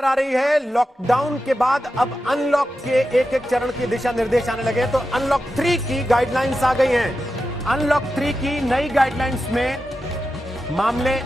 पर आ रही है। लॉकडाउन के बाद अब अनलॉक के एक एक चरण के दिशा निर्देश आने लगे तो अनलॉक थ्री की गाइडलाइंस आ गई हैं। अनलॉक थ्री की नई गाइडलाइंस में मामले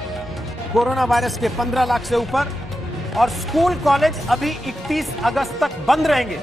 कोरोना वायरस के 15 लाख से ऊपर और स्कूल कॉलेज अभी 31 अगस्त तक बंद रहेंगे।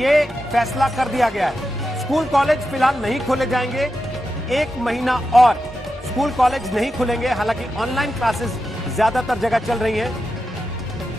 ये फैसला कर दिया गया है। स्कूल कॉलेज फ़िलहाल नहीं खोले जाएँगे। एक महीना और स्कूल कॉलेज नहीं खुलेंगे। हालाँकि ऑनलाइन क्लासेस ज़्यादातर जगह चल रही हैं।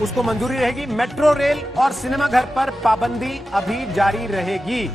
उसको मंजूरी रहेगी। मेट्रो रेल और सिनेमाघर पर पाबंदी अभी जारी रहेगी।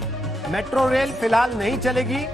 मेट्रो रेल फ़िलहाल नहीं चलेगी।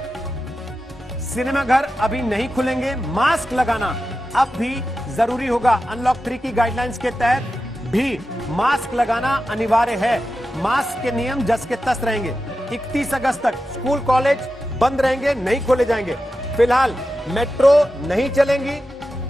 सिनेमाघर अभी नहीं खुलेंगे। मास्क लगाना अब भी ज़रूरी होगा। अनलॉक थ्री की गाइडलाइंस के तहत भी मास्क लगाना अनिवार्य है। मास्क के नियम जस के तस रहेंगे। 31 अगस्त तक स्कूल, कॉलेज बंद रहेंगे, नहीं खोले जाएँगे। फ़िलहाल मेट्रो नहीं चलेंगी।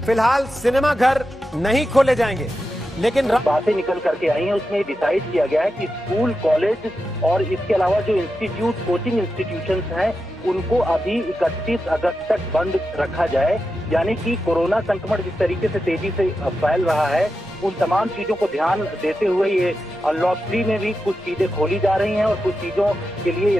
फ़िलहाल सिनेमाघर नहीं खोले जाएँगे। लेकिन. बातें निकल करके आई हैं, उसमें डिसाइड किया गया है कि स्कूल कॉलेज और इसके अलावा जो इंस्टीट्यूट कोचिंग इंस्टीट्यूशन हैं, उनको अभी 31 अगस्त तक बंद रखा जाए यानी कि कोरोना संक्रमण जिस तरीके से तेज़ी से फैल रहा है, उन तमाम चीज़ों को ध्यान देते हुए ये अनलॉक थ्री में भी कुछ चीज़ें खोली जा रही हैं और कुछ चीज़ों के लिए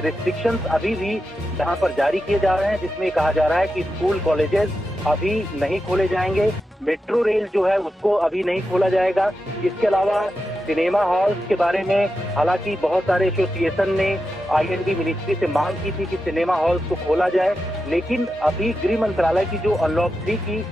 रिस्ट्रिक्शंस अभी भी यहाँ पर जारी किए जा रहे हैं, जिसमें कहा जा रहा है कि स्कूल कॉलेजेस अभी नहीं खोले जाएँगे मेट्रो रेल जो है उसको अभी नहीं खोला जाएगा। इसके अलावा सिनेमा हॉल्स के बारे में हालाँकि बहुत सारे एसोसिएशन ने आईएनडी मिनिस्ट्री से मांग की थी कि सिनेमा हॉल्स को खोला जाए, लेकिन अभी गृह मंत्रालय की जो अनलॉक थ्री की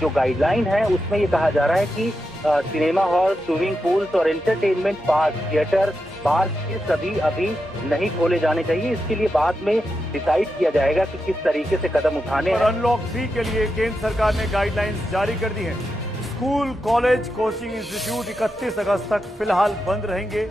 जो गाइडलाइन है, उसमें ये कहा जा रहा है कि सिनेमा हॉल स्विमिंग पूल्स और एंटरटेनमेंट पार्क थिएटर बार ये सभी अभी नहीं खोले जाने चाहिए। इसके लिए बाद में डिसाइड किया जाएगा कि किस तरीके से कदम उठाने और अनलॉक थ्री के लिए केंद्र सरकार ने गाइडलाइंस जारी कर दी हैं। स्कूल कॉलेज कोचिंग इंस्टीट्यूट 31 अगस्त तक फ़िलहाल बंद रहेंगे।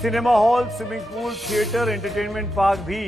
Cinema hall swimming pool theatre entertainment park भी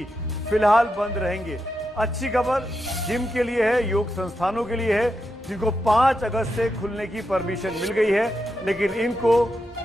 फ़िलहाल बंद रहेंगे। अच्छी खबर जिम के लिए है, योग संस्थानों के लिए है, जिनको 5 अगस्त से खुलने की परमिशन मिल गई है, लेकिन इनको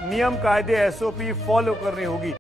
नियम कायदे एसओपी फॉलो करनी होगी।